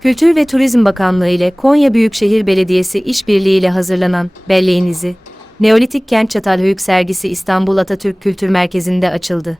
Kültür ve Turizm Bakanlığı ile Konya Büyükşehir Belediyesi işbirliğiyle hazırlanan Belleğin İzi, Neolitik Kent Çatalhöyük sergisi İstanbul Atatürk Kültür Merkezi'nde açıldı.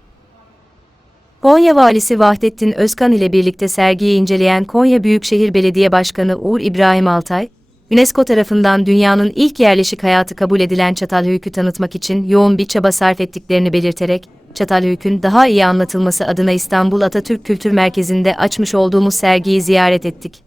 Konya Valisi Vahdettin Özkan ile birlikte sergiyi inceleyen Konya Büyükşehir Belediye Başkanı Uğur İbrahim Altay, UNESCO tarafından dünyanın ilk yerleşik hayatı kabul edilen Çatalhöyük'ü tanıtmak için yoğun bir çaba sarf ettiklerini belirterek, Çatalhöyük'ün daha iyi anlatılması adına İstanbul Atatürk Kültür Merkezi'nde açmış olduğumuz sergiyi ziyaret ettik.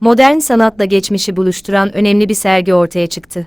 Modern sanatla geçmişi buluşturan önemli bir sergi ortaya çıktı.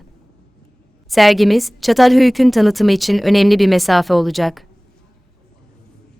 Sergimiz, Çatalhöyük'ün tanıtımı için önemli bir mesafe olacak.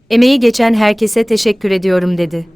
Emeği geçen herkese teşekkür ediyorum dedi.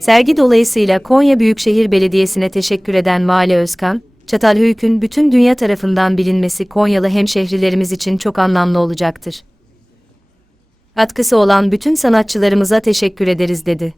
Sergi dolayısıyla Konya Büyükşehir Belediyesi'ne teşekkür eden Vali Özkan, Çatalhöyük'ün bütün dünya tarafından bilinmesi Konyalı hemşehrilerimiz için çok anlamlı olacaktır. Katkısı olan bütün sanatçılarımıza teşekkür ederiz dedi.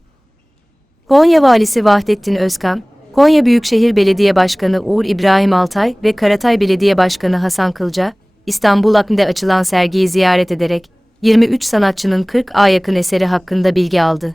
Konya Valisi Vahdettin Özkan, Konya Büyükşehir Belediye Başkanı Uğur İbrahim Altay ve Karatay Belediye Başkanı Hasan Kılca, İstanbul Akm'de açılan sergiyi ziyaret ederek, 23 sanatçının 40'a yakın eseri hakkında bilgi aldı.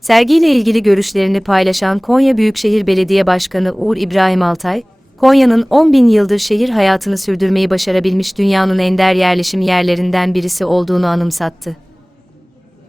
Sergiyle ilgili görüşlerini paylaşan Konya Büyükşehir Belediye Başkanı Uğur İbrahim Altay, Konya'nın 10 bin yıldır şehir hayatını sürdürmeyi başarabilmiş dünyanın ender yerleşim yerlerinden birisi olduğunu anımsattı.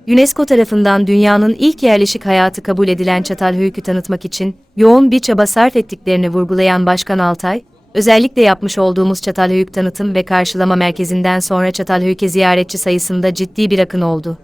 UNESCO tarafından dünyanın ilk yerleşik hayatı kabul edilen Çatalhöyük'ü tanıtmak için yoğun bir çaba sarf ettiklerini vurgulayan Başkan Altay, özellikle yapmış olduğumuz Çatalhöyük Tanıtım ve Karşılama Merkezi'nden sonra Çatalhöyük'e ziyaretçi sayısında ciddi bir akın oldu.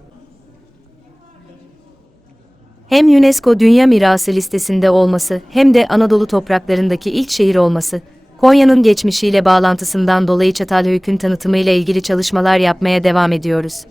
Hem UNESCO Dünya Mirası listesinde olması hem de Anadolu topraklarındaki ilk şehir olması, Konya'nın geçmişiyle bağlantısından dolayı Çatalhöyük'ün tanıtımıyla ilgili çalışmalar yapmaya devam ediyoruz.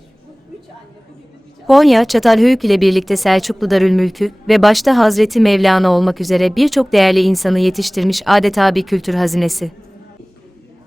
Konya, Çatalhöyük ile birlikte Selçuklu Darülmülkü ve başta Hazreti Mevlana olmak üzere birçok değerli insanı yetiştirmiş adeta bir kültür hazinesi.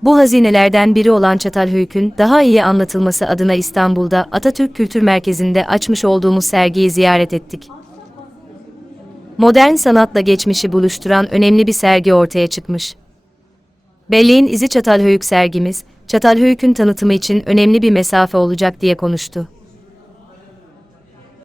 Bu hazinelerden biri olan Çatalhöyük'ün daha iyi anlatılması adına İstanbul'da Atatürk Kültür Merkezi'nde açmış olduğumuz sergiyi ziyaret ettik. Modern sanatla geçmişi buluşturan önemli bir sergi ortaya çıkmış. Belleğin İzi Çatalhöyük sergimiz, Çatalhöyük'ün tanıtımı için önemli bir mesafe olacak diye konuştu.